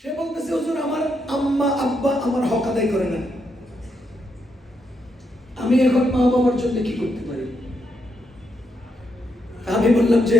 সে বলতেছে, হুজুর, আমার আম্মা, আব্বা আমার হক আদায় করে না। আমি এখন মা বাবার জন্য কি করতে পারি? আমি বললাম যে,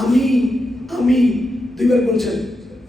আমি আমি দুইবার বলছেন।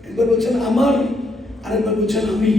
একবার বলছেন, আমার আরেকবার বলছেন, আমি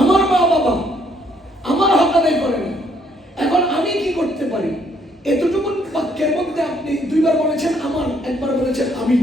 আমার মা বাবা আমার হক আদায় করে না। এখন আমি কি করতে পারি? এতটুকু বাক্যের মধ্যে আপনি দুইবার বলেছেন, আমার একবার বলেছেন, আমি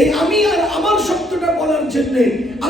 এই আমি আর আমার বলার জন্য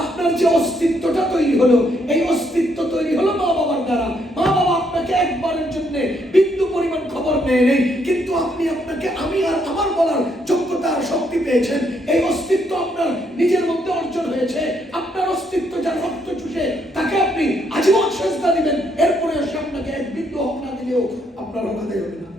আপনার যে অস্তিত্বটা তৈরি হলো, এই অস্তিত্ব তৈরি হলো মা বাবার দ্বারা। মা বাবা আপনাকে একবারের জন্য বিন্দু পরিমাণ খবর নেয় কিন্তু আপনি আপনাকে আমি আর আমার বলার যোগ্যতা আর শক্তি পেয়েছেন। এই অস্তিত্ব আপনার নিজের মধ্যে অর্জন হয়েছে। আপনার অস্তিত্ব যার রক্ত চুষে, তাকে আপনি আজীবন সেজদা দিবেন। এরপরে এসে আপনাকে এক বিন্দু হক না দিলেও আপনার হক হবে না।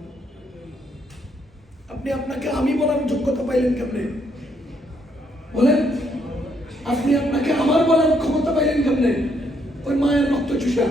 আপনি আপনাকে আমি বলার যোগ্যতা পাইলেন কেমনে? বলেন আপনি আপনাকে আমার বলার ক্ষমতা পাইলেন কেমনে? ওই মায়ের রক্ত চুষা।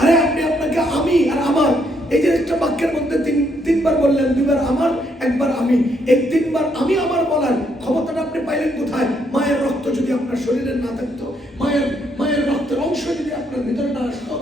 আরে আপনি আপনাকে আমি আর আমার, এই যে একটা বাক্যের মধ্যে তিন তিনবার বললেন দুইবার আমার, একবার আমি। এই তিনবার আমি আমার বলার ক্ষমতাটা আপনি পাইলেন কোথায়? মায়ের রক্ত যদি আপনার শরীরে না থাকতো, মায়ের মায়ের রক্তের অংশ যদি আপনার ভিতরে না আসতো,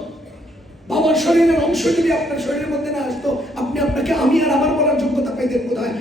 বাবার শরীরের অংশ যদি আপনার শরীরের মধ্যে না আসতো, আপনি আপনাকে আমি আর আমার বলার যোগ্যতা পাইতেন কোথায়?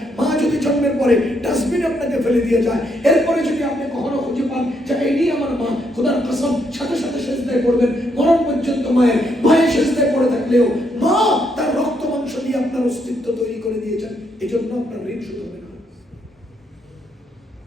জন্মের পরে ডাস্টবিনে আপনাকে ফেলে দিয়ে যায়। এরপরে যদি আপনি কখনো খুঁজে পান যে এই আমার মা খোদার কসম সাথে সাথে সেজদায় পড়বেন, মরণ পর্যন্ত মায়ের মায়ের সেজদায় পড়ে থাকলেও মা তার রক্ত মাংস দিয়ে আপনার অস্তিত্ব তৈরি করে দিয়েছেন। এই জন্য আপনার ঋণ শুধু হবে না।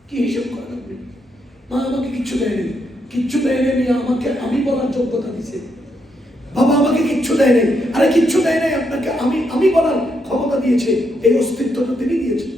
কি হিসেব করেন আপনি? মা আমাকে কিচ্ছু দেয়নি। কিচ্ছু দেয়নি আমি আমাকে আমি বলার যোগ্যতা দিছে। বাবা আমাকে কিচ্ছু দেয় নাই আরে কিচ্ছু দেয় নাই, আপনাকে আমি আমি বলার ক্ষমতা দিয়েছে। এই অস্তিত্বটা তিনি দিয়েছেন।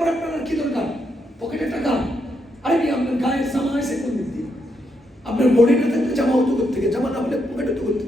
এরপর আপনার কি দরকার পকেটে টাকা আরে কি আপনার গায়ের জামা আছে কোন দিক দিয়ে? আপনার বডি না থাকলে জামা হতো থেকে জামা না হলে পকেটে তো করতে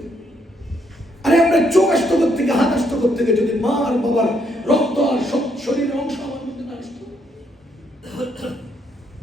আরে আপনার চোখ আসতো থেকে হাত আসতো থেকে যদি মা আর বাবার রক্ত আর সব- শরীরের অংশ আমার মধ্যে না আসতো?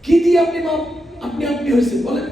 কি দিয়ে আপনি মা, আপনি আপনি হয়েছে বলেন।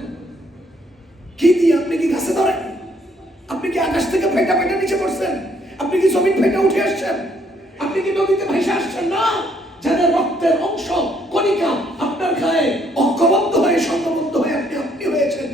কি দিয়ে? আপনি কি গাছে ধরেন? আপনি কি আকাশ থেকে ফেটা ফেটা নিচে পড়ছেন? আপনি কি জমিন ফেটে উঠে আসছেন? আপনি কি নদীতে ভেসে আসছেন? না! যাদের রক্তের অংশ কণিকা আপনার গায়ে অঙ্কবদ্ধ হয়ে সংঘবদ্ধ হয়ে আপনি আপনি হয়েছেন,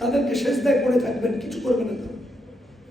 তাদেরকে শেষ দায় পড়ে থাকবেন, কিছু করবেন না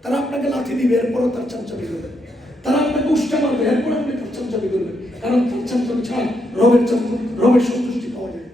তারা। আপনাকে লাথি দিবে, এরপরও তার চামচামি করবে তারা আপনাকে উষ্টা মারবে এরপর আপনি তার চামচামি করবেন কারণ তার চামচামি ছাড়া রবের চামচামি রবের সন্তুষ্টি পাওয়া যায়।